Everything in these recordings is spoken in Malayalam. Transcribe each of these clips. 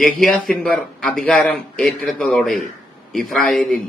യഹിയ സിൻവർ അധികാരം ഏറ്റെടുത്തതോടെ ഇസ്രായേലിൽ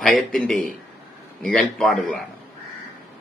ഭയത്തിന്റെ നിഴൽപ്പാടുകളാണ്.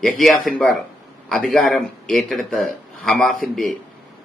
യഹിയ സിൻവർ അധികാരം ഏറ്റെടുത്ത് ഹമാസിന്റെ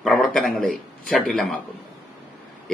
പ്രവർത്തനങ്ങളെ ചട്ടിലമാക്കുന്നു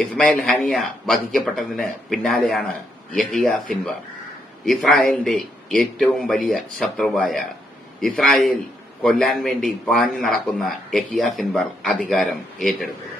ഇസ്മായിൽ ഹനിയ വധിക്കപ്പെട്ടതിന് പിന്നാലെയാണ് യഹിയ സിൻവർ ഇസ്രായേലിന്റെ ഏറ്റവും വലിയ ശത്രുവായ ഇസ്രായേൽ കൊല്ലാൻ വേണ്ടി പാഞ്ഞു നടക്കുന്ന യഹിയ സിൻവർ അധികാരം ഏറ്റെടുത്തത്.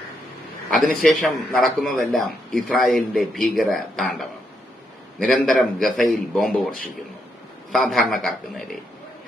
അതിനുശേഷം നടക്കുന്നതെല്ലാം ഇസ്രായേലിന്റെ ഭീകര താണ്ഡവം. നിരന്തരം ഗസയിൽ ബോംബ് വർഷിക്കുന്നു. സാധാരണക്കാർക്ക് നേരെ.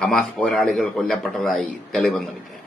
ഹമാസ് പോരാളികൾ കൊല്ലപ്പെട്ടതായി തെളിവെന്നുമില്ല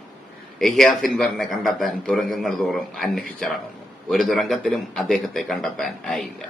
യഹിയ സിൻവറിനെ കണ്ടെത്താൻ തുരങ്കങ്ങൾ തോറും അന്വേഷിച്ചിറങ്ങുന്നു. ഒരു തുരങ്കത്തിലും അദ്ദേഹത്തെ കണ്ടെത്താൻ ആയില്ല.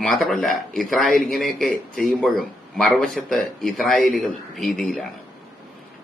മാത്രമല്ല ഇസ്രായേൽ ഇങ്ങനെയൊക്കെ ചെയ്യുമ്പോഴും മറുവശത്ത് ഇസ്രായേലികൾ ഭീതിയിലാണ്.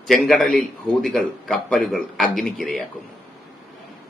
ചെങ്കടലിൽ ഹൂതികൾ കപ്പലുകൾ അഗ്നിക്കിരയാക്കുന്നു.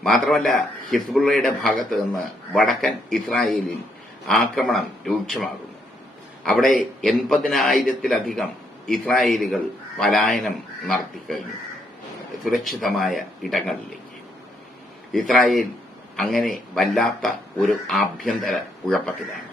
മാത്രമല്ല ഹിസ്ബുള്ളയുടെ ഭാഗത്ത് നിന്ന് വടക്കൻ ഇസ്രായേലിൽ ആക്രമണം രൂക്ഷമാകുന്നു. അവിടെ എൺപതിനായിരത്തിലധികം ഇസ്രായേലികൾ പലായനം നടത്തിക്കഴിഞ്ഞു സുരക്ഷിതമായ ഇടങ്ങളിലേക്ക്. ഇസ്രായേൽ അങ്ങനെ വല്ലാത്ത ഒരു ആഭ്യന്തര കുഴപ്പത്തിലാണ്.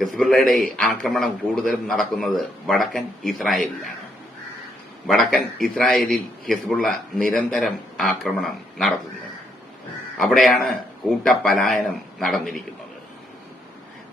ഹിസ്ബുള്ളയുടെ ആക്രമണം കൂടുതലും നടക്കുന്നത് വടക്കൻ ഇസ്രായേലിലാണ്. വടക്കൻ ഇസ്രായേലിൽ ഹിസ്ബുള്ള നിരന്തരം ആക്രമണം നടത്തുന്നു. അവിടെയാണ് കൂട്ടപലായനം നടന്നിരിക്കുന്നത്.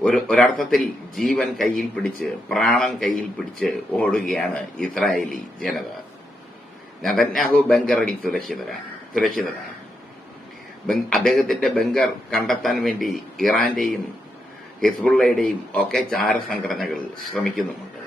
ഒരു ഒരർത്ഥത്തിൽ ജീവൻ കയ്യിൽ പിടിച്ച് പ്രാണൻ കയ്യിൽ പിടിച്ച് ഓടുകയാണ് ഇസ്രായേലി ജനത. നദന്യാഹു ബങ്കറിൽ സുരക്ഷിതരാണ് ബംഗ് അദ്ദേഹത്തിന്റെ ബങ്കർ കണ്ടെത്താൻ വേണ്ടി ഇറാന്റെയും ഹിസ്ബുള്ളയുടെയും ഒക്കെ ചാരസംഘടനകൾ ശ്രമിക്കുന്നുമുണ്ട്.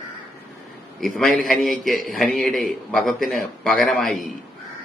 ഇസ്മായിൽ ഹനിയയ്ക്ക് ഹനിയയുടെ വധത്തിന് പകരമായി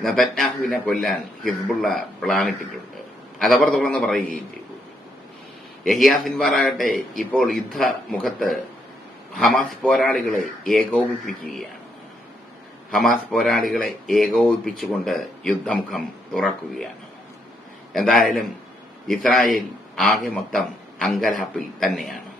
നെതന്യാഹുവിനെ കൊല്ലാൻ ഹിസ്ബുള്ള പ്ലാൻ ഇട്ടിട്ടുണ്ട്. അതവർ തുറന്ന് പറയുകയും ചെയ്തു. യഹിയ സിൻവാറാകട്ടെ ഇപ്പോൾ യുദ്ധമുഖത്ത് ഹമാസ് പോരാളികളെ ഏകോപിപ്പിക്കുകയാണ്. ഹമാസ് പോരാളികളെ ഏകോപിപ്പിച്ചുകൊണ്ട് യുദ്ധമുഖം തുറക്കുകയാണ്. എന്തായാലും ഇസ്രായേൽ ആകെ മൊത്തം അങ്കലാപ്പിൽ തന്നെയാണ്.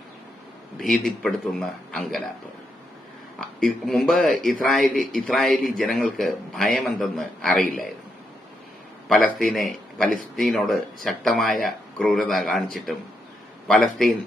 ഭീതിപ്പെടുത്തുന്ന അങ്കലാപ്പ്. മുമ്പ് ഇസ്രായേലി ഇസ്രായേലി ജനങ്ങൾക്ക് ഭയമെന്തെന്ന് അറിയില്ലായിരുന്നു. പലസ്തീനെ പലസ്തീനോട് ശക്തമായ ക്രൂരത കാണിച്ചിട്ടും പലസ്തീൻ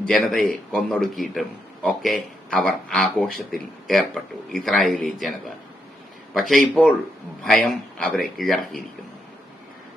ജനതയെ കൊന്നൊടുക്കിയിട്ടും ഒക്കെ അവർ ആഘോഷത്തിൽ ഏർപ്പെട്ടു ഇസ്രായേലി ജനത. പക്ഷേ ഇപ്പോൾ ഭയം അവരെ കീഴടക്കിയിരിക്കുന്നു.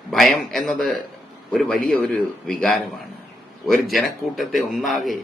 ഭയം എന്നത് ഒരു വലിയ ഒരു വികാരമാണ്. ഒരു ജനക്കൂട്ടത്തെ ഒന്നാകെ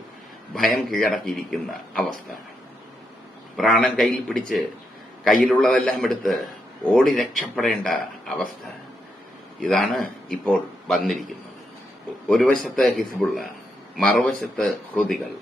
ഭയം കീഴടക്കിയിരിക്കുന്ന അവസ്ഥ. പ്രാണൻ കയ്യിൽ പിടിച്ച് കയ്യിലുള്ളതെല്ലാം എടുത്ത് ഓടി രക്ഷപ്പെടേണ്ട അവസ്ഥ ഇതാണ് ഇപ്പോൾ വന്നിരിക്കുന്നത്. ഒരു വശത്ത് ഹിസ്ബുള്ള മറുവശത്ത് ഹൃതികൾ.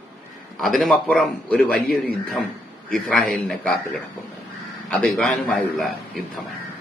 അതിനുമപ്പുറം ഒരു വലിയൊരു യുദ്ധം ഇസ്രായേലിനെ കാത്തുകിടക്കുന്നു അത് ഇറാനുമായുള്ള യുദ്ധമാണ്.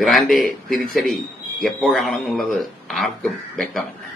ഇറാന്റെ തിരിച്ചടി എപ്പോഴാണെന്നുള്ളത് ആർക്കും വ്യക്തമല്ല.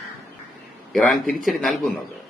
ഇറാൻ തിരിച്ചടി നൽകുന്നത്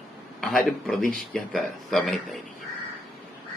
ആരും പ്രതീക്ഷിക്കാത്ത സമയത്തായിരിക്കും.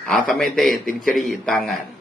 ആ സമയത്തെ തിരിച്ചടി താങ്ങാൻ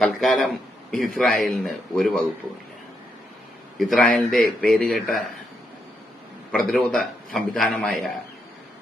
തൽക്കാലം ഇസ്രായേലിന് ഒരു വകുപ്പുമില്ല. ഇസ്രായേലിന്റെ പേരുകേട്ട പ്രതിരോധ സംവിധാനമായ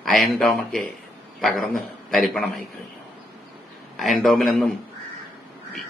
അയൺ ഡോമൊക്കെ തകർന്ന് തരിപ്പണമായി കഴിഞ്ഞു. അയൺ ഡോമിനൊന്നും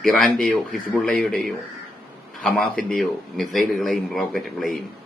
ഇറാന്റെയോ ഹിസ്ബുള്ളയുടെയോ ഹമാസിന്റെയോ മിസൈലുകളെയും റോക്കറ്റുകളെയും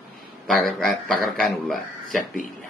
തകർക്കാനുള്ള ശക്തിയില്ല.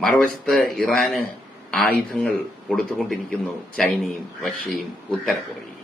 മറുവശത്ത് ഇറാന് ആയുധങ്ങൾ കൊടുത്തുകൊണ്ടിരിക്കുന്നു ചൈനയും റഷ്യയും ഉത്തര കൊറിയയും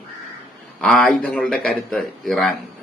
ആ ആയുധങ്ങളുടെ കരുത്ത് ഇറാനുണ്ട്.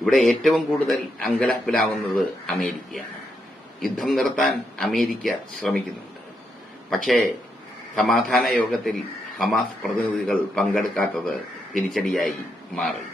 ഇവിടെ ഏറ്റവും കൂടുതൽ അങ്കലാപ്പിലാവുന്നത് അമേരിക്കയാണ്. യുദ്ധം നിർത്താൻ അമേരിക്ക ശ്രമിക്കുന്നുണ്ട്. പക്ഷേ സമാധാന യോഗത്തിൽ ഹമാസ് പ്രതിനിധികൾ പങ്കെടുക്കാത്തത് തിരിച്ചടിയായി മാറി.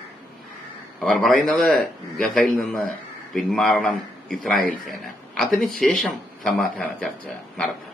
അവർ പറയുന്നത് ഗസയിൽ നിന്ന് പിന്മാറണം ഇസ്രായേൽ സേന. അതിനുശേഷം സമാധാന ചർച്ച നടത്താം.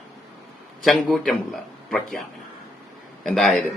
ചങ്കൂറ്റമുള്ള പ്രഖ്യാപനം. എന്തായാലും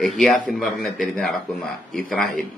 എഹിയാസിൻ സിൻവറിനെ തിരിഞ്ഞ് നടക്കുന്ന ഇസ്രായേൽ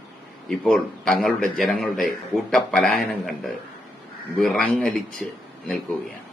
ഇപ്പോൾ തങ്ങളുടെ ജനങ്ങളുടെ കൂട്ടപ്പലായനം കണ്ട് വിറങ്ങലിച്ച് നിൽക്കുകയാണ്.